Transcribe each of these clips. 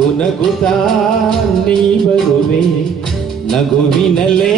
ನಗು ನಗುತ್ತಾ ನೀ ಬರುವೆ ನಗುವಿನಲ್ಲೇ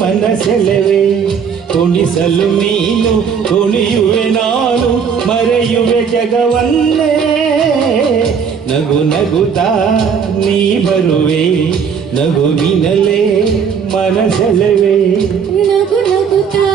ಮನಸೆಲೆವೆ ಕುಣಿಸಲು ನೀನು ಕುಣಿಯುವೆ ನಾನು ಮರೆಯುವೆ ಜಗವನ್ನೇ ನಗು ನಗುತ್ತಾ ನೀ ಬರುವೆ ನಗುವಿನಲ್ಲೇ ಮನಸೆಲೆವೆ ನಗು ನಗುತ್ತಾ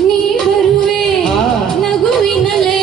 ನೀ ಬರುವೆ ಆ. ನಗುವಿನಲೇ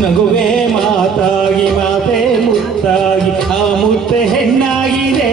ನಗುವೆ ಮಾತಾಗಿ ಮಾತೆ ಮುತ್ತಾಗಿ ಆ ಮುತ್ತೆ ಹೆಣ್ಣಾಗಿದೆ.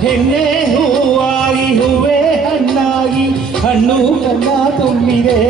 ಹೆಣ್ಣೆ ಹೂವಾಗಿ ಹೂವೆ ಹಣ್ಣಾಗಿ ಹಣ್ಣು ಕನ್ನ ತುಂಬಿದೆ.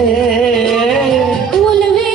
ಒಲವೇ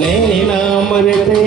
ನನ್ನೇ ನಾ ಮರೆತೆ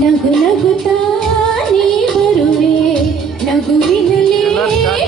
ನಗು ನಗುತ್ತಾ ನೀ ಬರುವೆ ನಗುವಿನಲ್ಲಿ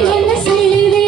ಮನಸೆಳೆವೆ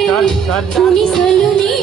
ಕುಣಿಸಲು ನೀನು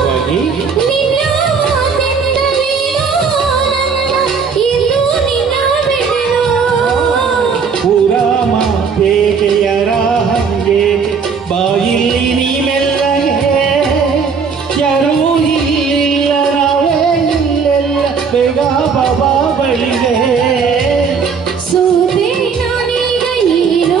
ಸೋತೆ ನಾನೀಗ ಏನೋ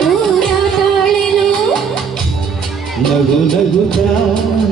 ತಾಳೆನು ನಗು ನಗುತ್ತ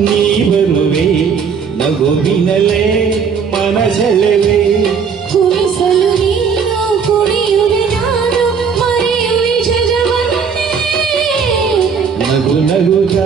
ನೀ ಬರುವೆ. ನಗುವಿನಲ್ಲೇ ಕುಣಿಸಲು ನೀನು ಕುಣಿಯುವೆ ನಾನು ಮರೆಯುವೆ ನಗು ನಗುತ್ತ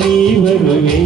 ನೀ ಬರುವೆ.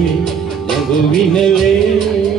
ನಗುವಿನಲ್ಲೇ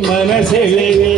ಮನಸೆಳೆವೆ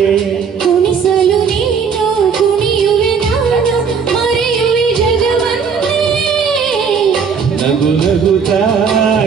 ನಗು ನಗು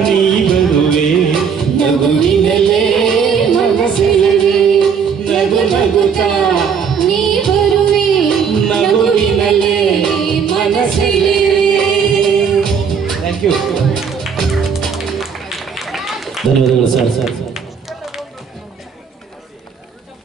ನೀ ಬರುವೆ. ನಗುವಿನಲ್ಲೇ ಮನಸೆಳೆವೆ ನಗು ನಗುತ್ತ ನೀ ಬರುವೆ. ನಗುವಿನಲ್ಲೇ ಮನಸೆಳೆವೆ ಥ್ಯಾಂಕ್ ಯು ಧನ್ಯವಾದಗಳು ಸರ್ ಸರ್.